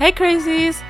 Hey Crazies!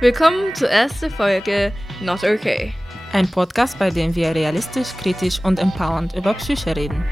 Willkommen zur ersten Folge Not Okay. Ein Podcast, bei dem wir realistisch, kritisch und empowernd über Psyche reden.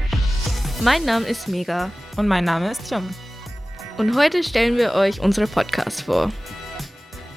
Mein Name ist Mega. Und mein Name ist Jum. Und heute stellen wir euch unsere Podcast vor.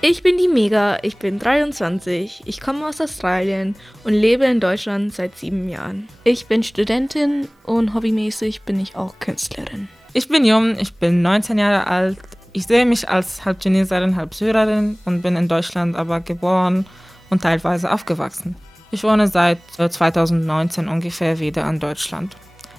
Ich bin die Mega, ich bin 23, ich komme aus Australien und lebe in Deutschland seit sieben Jahren. Ich bin Studentin und hobbymäßig bin ich auch Künstlerin. Ich bin Jung, ich bin 19 Jahre alt. Ich sehe mich als halb Chineserin, halb Syrerin und bin in Deutschland aber geboren und teilweise aufgewachsen. Ich wohne seit 2019 ungefähr wieder in Deutschland.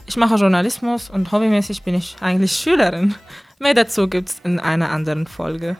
Ich mache Journalismus und hobbymäßig bin ich eigentlich Schülerin. Mehr dazu gibt's in einer anderen Folge.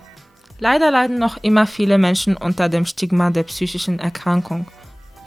Leider leiden noch immer viele Menschen unter dem Stigma der psychischen Erkrankung.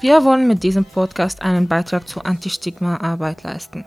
Wir wollen mit diesem Podcast einen Beitrag zur Anti-Stigma-Arbeit leisten.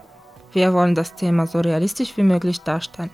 Wir wollen das Thema so realistisch wie möglich darstellen.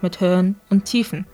Mit Höhen und Tiefen.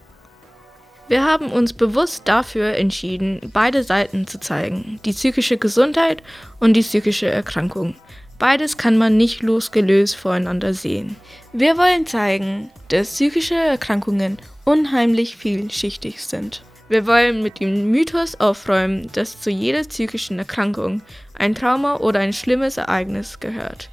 Wir haben uns bewusst dafür entschieden, beide Seiten zu zeigen, die psychische Gesundheit und die psychische Erkrankung. Beides kann man nicht losgelöst voreinander sehen. Wir wollen zeigen, dass psychische Erkrankungen unheimlich vielschichtig sind. Wir wollen mit dem Mythos aufräumen, dass zu jeder psychischen Erkrankung ein Trauma oder ein schlimmes Ereignis gehört.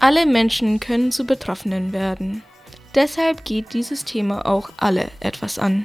Alle Menschen können zu Betroffenen werden. Deshalb geht dieses Thema auch alle etwas an.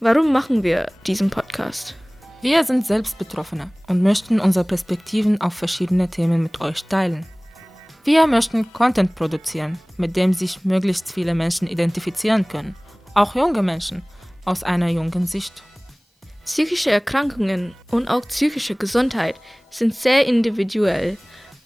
Warum machen wir diesen Podcast? Wir sind selbst Betroffene und möchten unsere Perspektiven auf verschiedene Themen mit euch teilen. Wir möchten Content produzieren, mit dem sich möglichst viele Menschen identifizieren können, auch junge Menschen aus einer jungen Sicht. Psychische Erkrankungen und auch psychische Gesundheit sind sehr individuell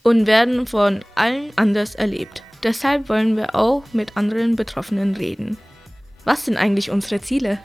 und werden von allen anders erlebt. Deshalb wollen wir auch mit anderen Betroffenen reden. Was sind eigentlich unsere Ziele?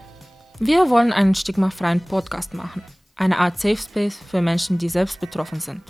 Wir wollen einen stigmafreien Podcast machen, eine Art Safe Space für Menschen, die selbst betroffen sind.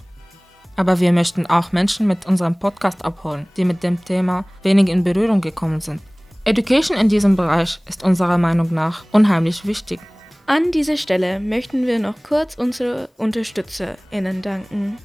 Aber wir möchten auch Menschen mit unserem Podcast abholen, die mit dem Thema wenig in Berührung gekommen sind. Education in diesem Bereich ist unserer Meinung nach unheimlich wichtig. An dieser Stelle möchten wir noch kurz unsere UnterstützerInnen danken.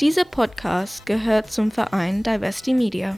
Dieser Podcast gehört zum Verein Diversity Media.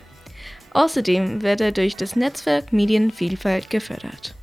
Außerdem wird er durch das Netzwerk Medienvielfalt gefördert.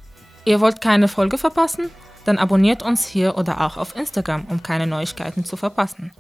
Ihr wollt keine Folge verpassen? Dann abonniert uns hier oder auch auf Instagram, um keine Neuigkeiten zu verpassen.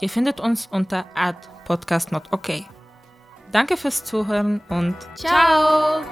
Ihr findet uns unter podcastnotokay. Danke fürs Zuhören und ciao.